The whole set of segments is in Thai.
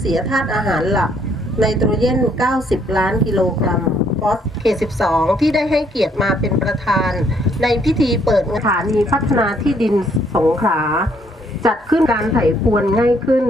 เสียธาตุอาหารหลักไนโตรเจน 90 ล้านกิโลกรัมฟอสเค12ที่ได้ให้เกียรติมาเป็นประธาน ในพิธีเปิดสถานีพัฒนาที่ดินสงขลาจัดขึ้นการไถพรวนง่ายขึ้น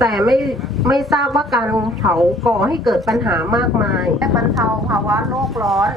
แต่ไม่ไม่ทราบว่าการเผาก่อให้เกิดปัญหามากมาย และบรรเทาภาวะโลกร้อน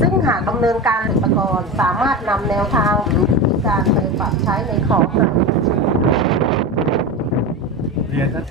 ซึ่งหากดำเนินการอุปกรณ์สามารถนำแนวทางหรือวิธีการไปปรับใช้ในของหลัง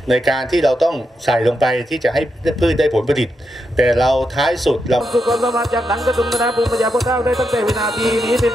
ในการที่เราต้องใส่ลงไปที่จะให้พืชได้ผลผลิต แต่เราท้ายสุดเราสุขความสามารถจากหนังกระตุงธนาภูมิปัญญาพวกเก้าได้ตั้งแต่วินาทีนี้เป็น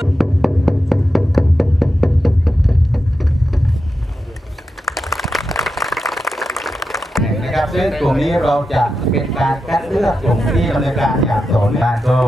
นะครับซึ่งกลุ่มนี้เราจะเป็นการคัดเลือกกลุ่มที่ดำเนินการอย่างต่อเนื่องก็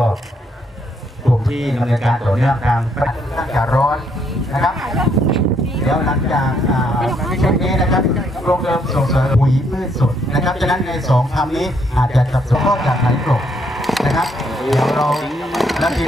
กลุ่มที่ดำเนินการต่อเนื่องทางตั้งแต่ร้อนนะครับ เดี๋ยวหลังจาก อ่าช่วงนี้นะครับโรงเรียนส่งเสริมปุ๋ยพืชสดนะครับฉะนั้นในสองคำนี้อาจจะกับสข้อจากไหนกลบนะครับเดี๋ยวเราแล้วที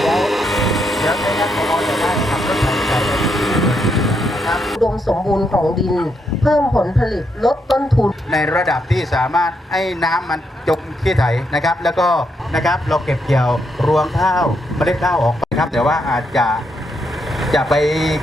เดี๋ยวเดี๋ยวเราจะได้ขับรถไถไปนะครับ อุดมสมบูรณ์ของดิน เพิ่มผลผลิตลดต้นทุน ในระดับที่สามารถให้น้ำมันจมที่ไถนะครับ แล้วก็นะครับเราเก็บเกี่ยวรวงข้าวเมล็ดข้าวออกไปครับ แต่ว่าอาจจะจะไป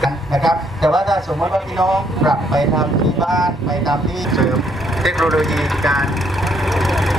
กันนะครับ แต่ว่าถ้าสมมติว่าพี่น้องปรับไปทำที่บ้านไปทำที่เสริมเทคโนโลยีการ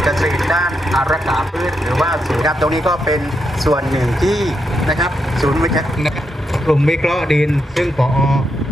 เกษตรด้านอารักขาพืชหรือว่าศูนย์ครับตรงนี้ก็เป็นส่วนหนึ่งที่นะครับ ศูนย์วิจัยนะครับ กลุ่มวิเคราะห์ดิน ซึ่งปอ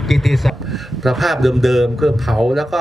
กิติศักดิ์สภาพเดิมๆคือเผาแล้วก็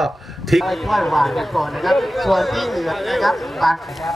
ทิ้งได้ช่วยหวานกันก่อนนะครับ ส่วนที่เหลือนะครับปันนะครับ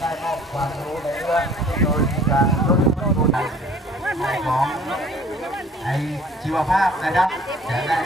ได้มอบความรู้ในเรื่องเทคโนโลยีการลดต้นทุนของไอชีวภาพนะครับจะได้